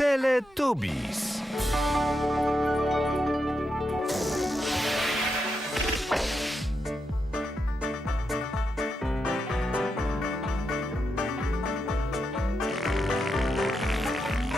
Teletubbies.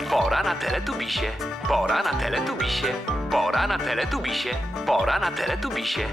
Pora na teletubisie. Pora na teletubisie. Pora na teletubisie. Pora na teletubisie.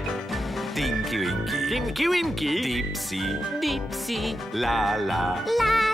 Tinky Winky, Tinky Winky. Dipsy, Dipsy. La La, Lala.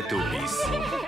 Teletubbies.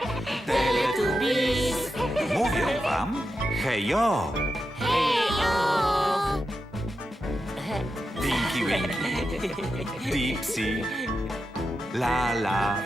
Teletubbies. Mówią wam hejo. O! Tinky Winky, Dipsy, La La,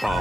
Po,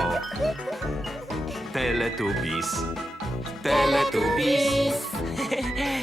Teletubbies. Teletubbies.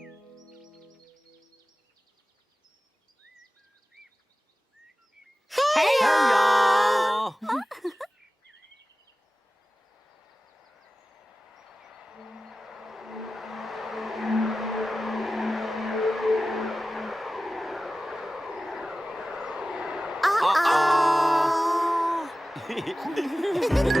Ha ha ha ha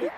ha!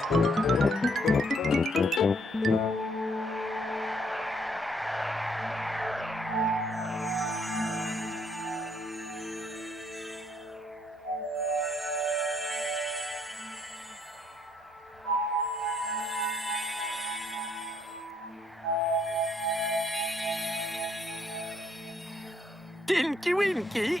Tinky Winky.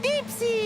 Dipsy!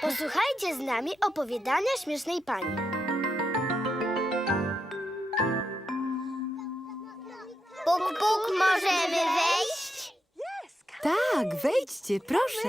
Posłuchajcie z nami opowiadania śmiesznej pani. Puk, puk, możemy wejść? Tak, wejdźcie, proszę.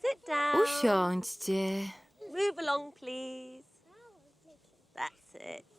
Sit down. Usiądźcie. Move along, please. That's it.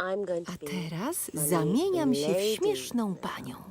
A teraz zamieniam się w śmieszną panią.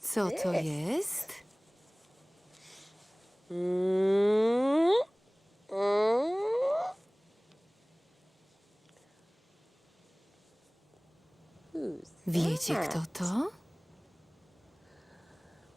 Co to jest? Mm. Mm. Who's Wiecie, kto to?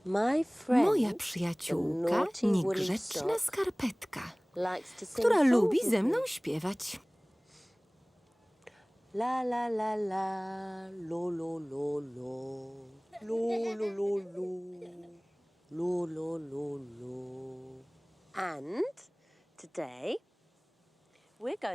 Moja przyjaciółka, niegrzeczna skarpetka, która lubi ze mną śpiewać. La la la la, lo lo lo lo, lo lo lo lo. Law, law, law, law. And today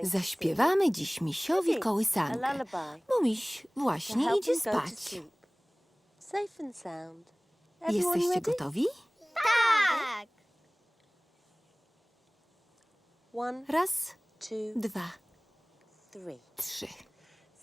Zaśpiewamy dziś misiowi kołysankę, bo miś właśnie idzie spać. Safe and sound. Jesteście gotowi? Tak! One, Raz, two, dwa, three. trzy.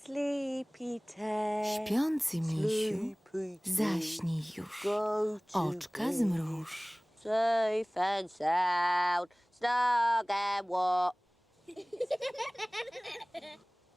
Sleepy Ted. Śpiący misiu, Sleepy Ted. zaśnij już. Go to Oczka bed. zmruż. Safe and sound, snug and warm.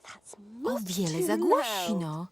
That's O much wiele za loud. głośno.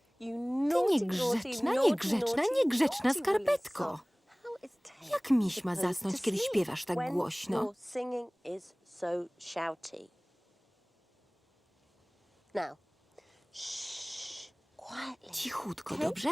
Ty niegrzeczna, niegrzeczna, niegrzeczna skarpetko. Jak miś ma zasnąć, kiedy śpiewasz tak głośno? Cichutko, dobrze?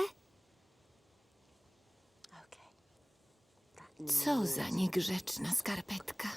Co za niegrzeczna skarpetka.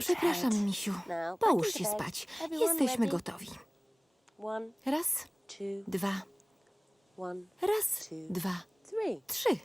Przepraszam, misiu. Połóż się spać. Jesteśmy gotowi. Raz, dwa, raz, dwa, trzy.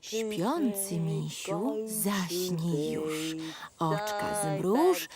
Śpiący misiu, to zaśnij już. Oczka zmruż,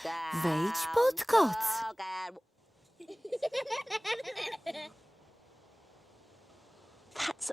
wejdź pod koc.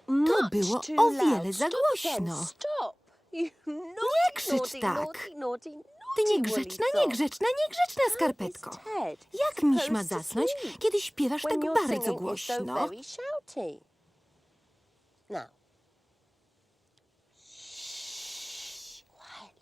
much było o wiele za głośno. Naughty, krzycz tak. Ty niegrzeczna, niegrzeczna, niegrzeczna skarpetko. Jak miś ma zasnąć, kiedy śpiewasz tak bardzo głośno?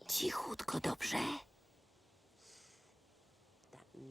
Cichutko, dobrze?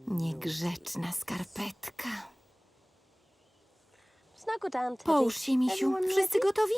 Niegrzeczna skarpetka. Połóż się, misiu. Wszyscy gotowi?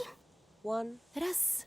Raz,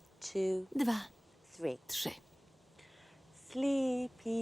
dwa, trzy.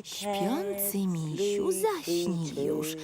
Śpiący misiu, zaśnij już.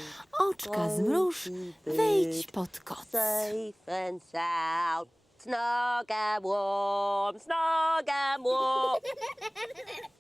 Oczka zmruż, wejdź pod koc. Snug and warm.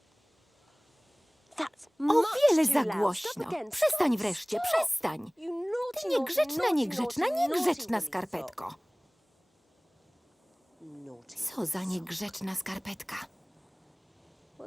That's O wiele za głośno. Przestań wreszcie, przestań. Ty niegrzeczna, niegrzeczna, niegrzeczna skarpetko. Co za niegrzeczna skarpetka.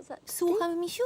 That? Słucham, misiu?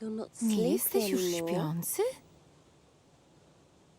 You're not Nie jesteś już anymore, śpiący?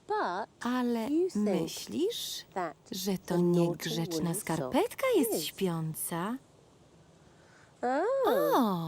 But Ale You think myślisz, that że to niegrzeczna skarpetka jest śpiąca? Oh, O,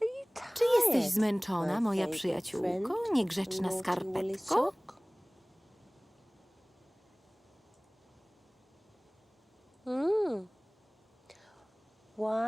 are you tired? czy jesteś zmęczona, my moja przyjaciółko, niegrzeczna skarpetko?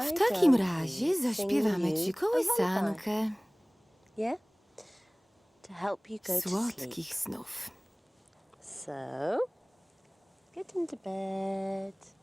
W takim razie zaśpiewamy ci kołysankę słodkich snów. So, get into bed.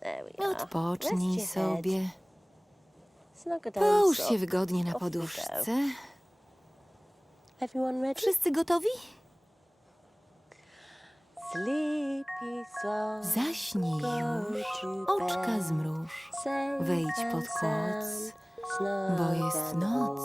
There we are. Odpocznij Rest your head. sobie. Snuggle down Połóż się wygodnie na Off we go. poduszce. Everyone ready? Wszyscy gotowi? Zaśnij Go już. to Oczka bed. zmruż. Wejdź pod koc, bo jest noc.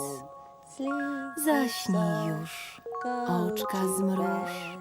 Zaśnij już. Go Oczka to zmruż.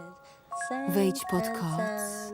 Wejdź pod koc,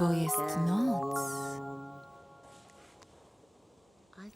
bo jest noc.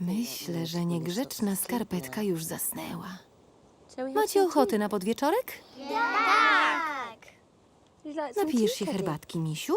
Myślę, że niegrzeczna skarpetka już zasnęła. Macie ochotę na podwieczorek? Tak! Would you like some Napijesz tea, się Teddy? herbatki, misiu?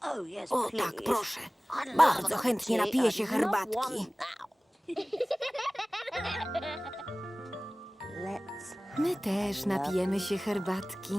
Oh, yes, O tak, proszę. Bardzo chętnie napiję się herbatki. My też napijemy się herbatki.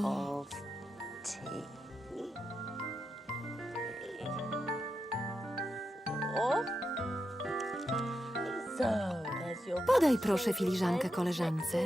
Podaj proszę filiżankę koleżance.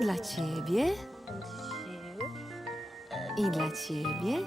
Dla ciebie i dla ciebie.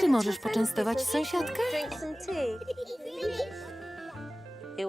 Czy możesz poczęstować sąsiadkę?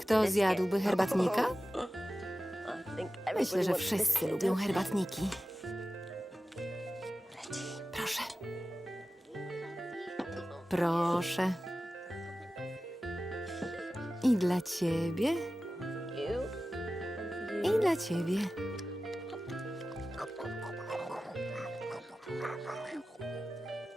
Kto zjadłby herbatnika? Myślę, że wszyscy lubią herbatniki. Proszę. Proszę. I dla ciebie, i dla ciebie.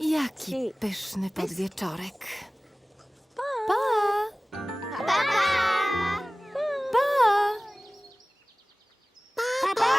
Jaki pyszny podwieczorek. Pa! Pa, pa. Pa! Pa, pa.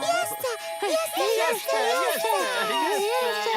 Jeszcze, jeszcze, jeszcze, jeszcze, jeszcze.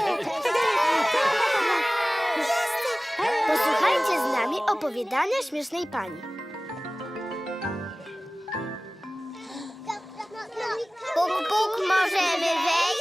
Posłuchajcie z nami opowiadania śmiesznej pani. Puk, puk, możemy wejść?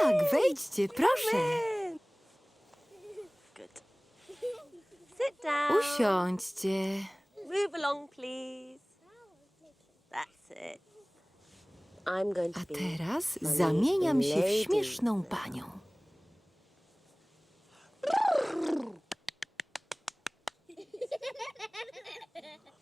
Tak, wejdźcie, proszę. in. Good. Sit down. Usiądźcie. Move along, please. That's it. I'm going to A be teraz zamieniam się w śmieszną panią.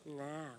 Now.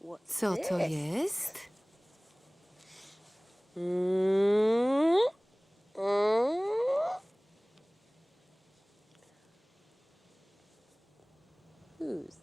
What's Co to this? jest?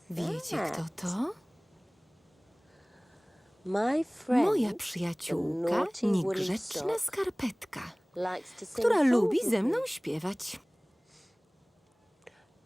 Wiecie, kto to? Moja przyjaciółka, niegrzeczna skarpetka, która lubi ze mną śpiewać.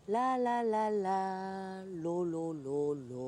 La la la la, lo lo lo lo,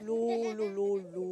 lo lo lo lo,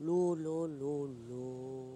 lo lo lo lo.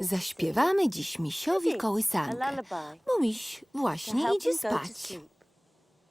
Zaśpiewamy dziś misiowi sing a kołysankę, lullaby bo miś to właśnie help idzie him go to spać. sleep.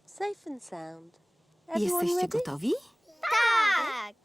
Safe and sound. Everyone Jesteście ready? gotowi? Tak.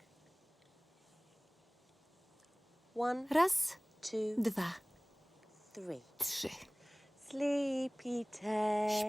Raz, dwa, three. trzy.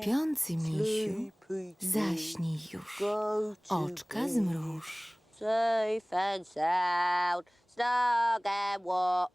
Śpiący misiu, zaśnij już. Go to Oczka zmruż. Safe and sound, snug and warm.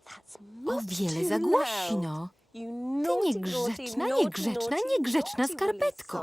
That's O much wiele too za loud. głośno. You Ty naughty, niegrzeczna, naughty, niegrzeczna, naughty, niegrzeczna naughty skarpetko.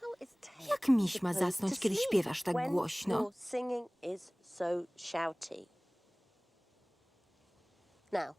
How is Jak miś ma supposed zasnąć, kiedy sleep śpiewasz tak when głośno? your singing is so shouty? Now,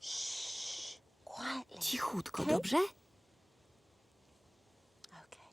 shh, quietly. Cichutko, dobrze? Okay.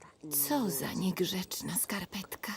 That Co za niegrzeczna skarpetka.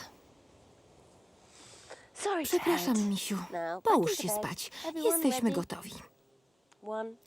Sorry, Przepraszam, misiu. Połóż się spać. Jesteśmy gotowi.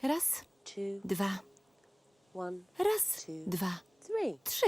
Raz, dwa, raz, dwa, trzy.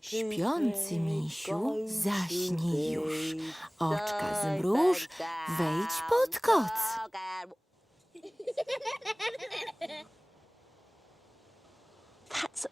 Śpiący misiu, zaśnij już. Oczka zmruż, wejdź pod koc.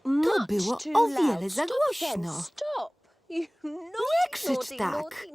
much było o wiele za głośno. Naughty, krzycz tak.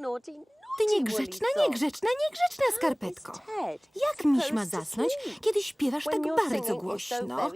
Ty niegrzeczna, niegrzeczna, niegrzeczna skarpetko. Jak miś ma to zasnąć, kiedy śpiewasz tak bardzo głośno?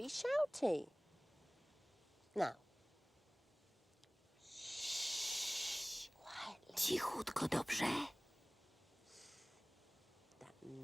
Cichutko, dobrze?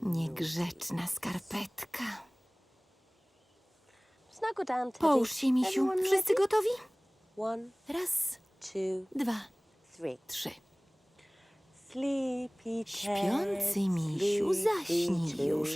Niegrzeczna skarpetka. Połóż się, misiu. Wszyscy gotowi? One, Raz, two, dwa, three. trzy. Sleepy Śpiący misiu, zaśnij już.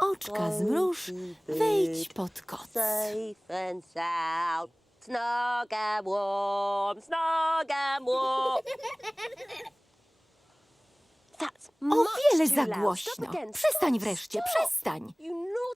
Oczka zmruż, wejdź pod koc. Safe and sound, snug and warm, snug and warm. O wiele za głośno. Przestań wreszcie, przestań.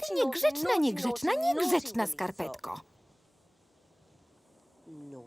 Ty niegrzeczna, niegrzeczna, niegrzeczna skarpetko.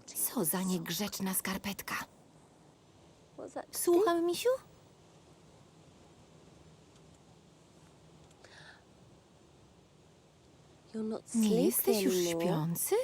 Co za niegrzeczna skarpetka. Słucham, misiu? Nie jesteś już śpiący?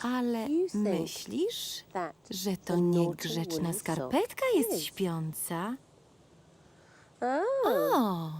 Ale myślisz, że to niegrzeczna skarpetka jest śpiąca? Oh, O,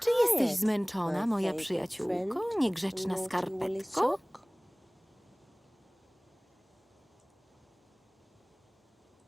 czy jesteś zmęczona, moja przyjaciółko, niegrzeczna skarpetko?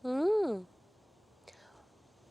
Mm.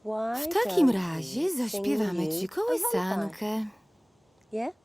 Why W takim razie zaśpiewamy ci kołysankę Yeah?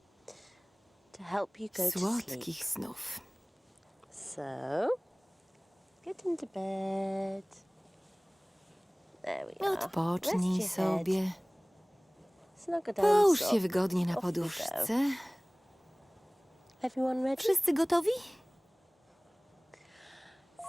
To help you go to słodkich snów. So, Get into bed. There we are. Odpocznij Rest your head. sobie. Snuggle down Połóż się wygodnie na Off we go. poduszce. Everyone ready? Wszyscy gotowi?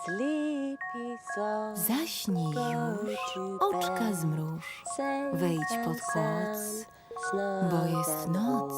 Sleepy. Zaśnij już. to Oczka zmruż. Wejdź pod koc, bo jest noc.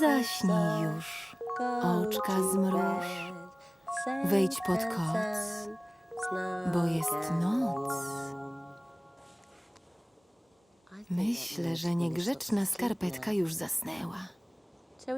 Zaśnij już. Oczka zmruż. Wejdź pod koc, bo jest noc. Myślę, że niegrzeczna skarpetka już zasnęła.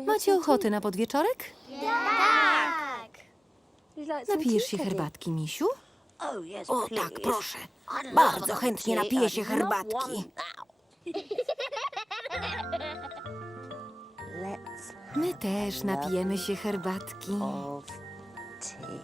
Macie ochotę na podwieczorek? Tak! Napijesz się herbatki, misiu? Oh, O, tak, proszę. Bardzo chętnie napiję się herbatki. My też napijemy się herbatki. of tea.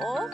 Four.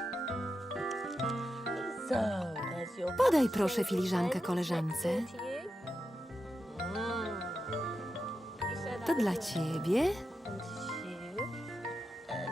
So, there's your Podaj proszę filiżankę koleżance. to. Mm. Dla ciebie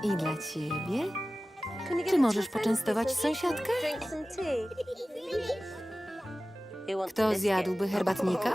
i dla ciebie. Czy możesz poczęstować sąsiadkę? Drink some tea. Kto zjadłby herbatnika?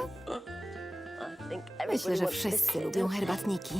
Myślę, że wszyscy lubią herbatniki.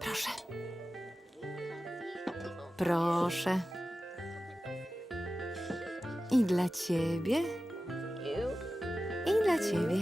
Proszę. Proszę. I dla ciebie, You. i dla ciebie.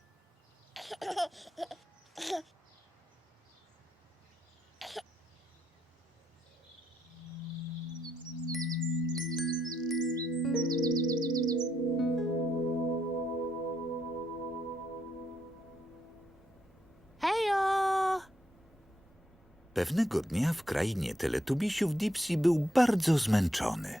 Pewnego dnia w krainie teletubisiów Dipsy był bardzo zmęczony.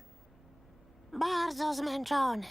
Bardzo zmęczony.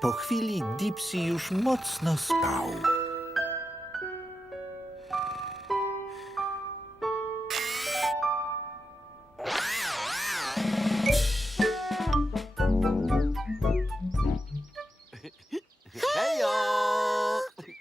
Po chwili Dipsy już mocno spał.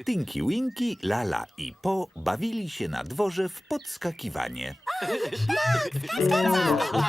Tinky Winky, Lala i Po bawili się na dworze w podskakiwanie. Skaczemy!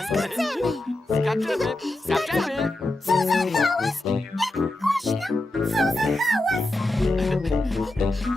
Skaczemy! Skaczemy! Skaczemy! Co za hałas! Jak głośno! Co za hałas!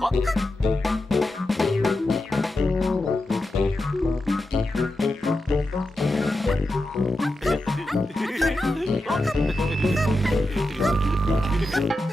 Hop! Hop! Hop!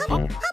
Hop! Hop!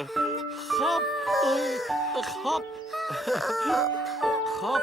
ครับ ครับครับครับ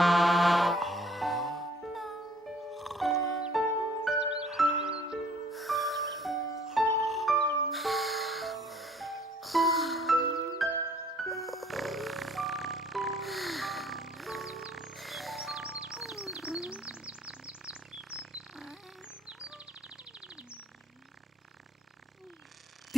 อ่า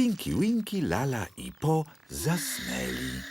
Tinky Winky, Lala i Po zasnęli.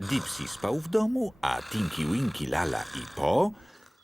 Dipsy spał w domu, a Tinky Winky, Lala i Po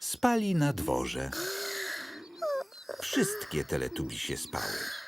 spali na dworze. Wszystkie teletubisie spały.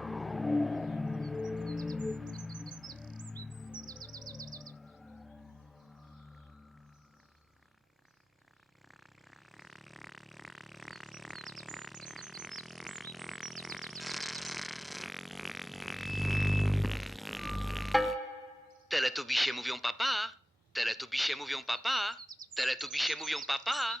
Teletubisie mówią papa. Teletubisie mówią papa. Teletubisie mówią papa.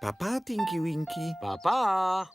Papa Tinky Winky, Papa!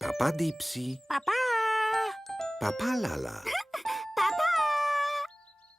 Papa Dipsy, Papa! Papa Lala,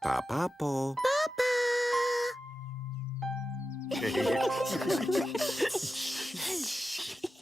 Papa Po,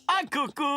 A kuku!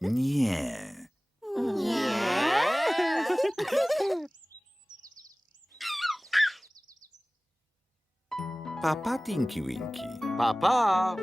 nie. Papa Tinky Winky, Papa!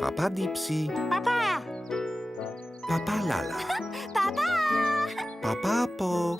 Papa Dipsy, Papa! Papa Lala, Papa! Papa Po,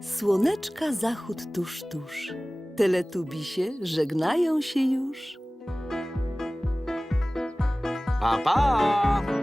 Słoneczka zachód tuż, tuż. Teletubisie żegnają się już. Papa! Papa!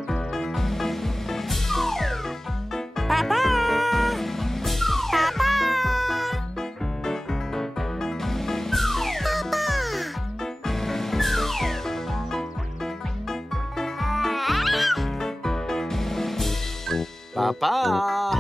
Papa!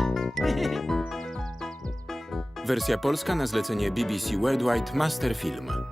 Wersja polska na zlecenie BBC Worldwide Master Film.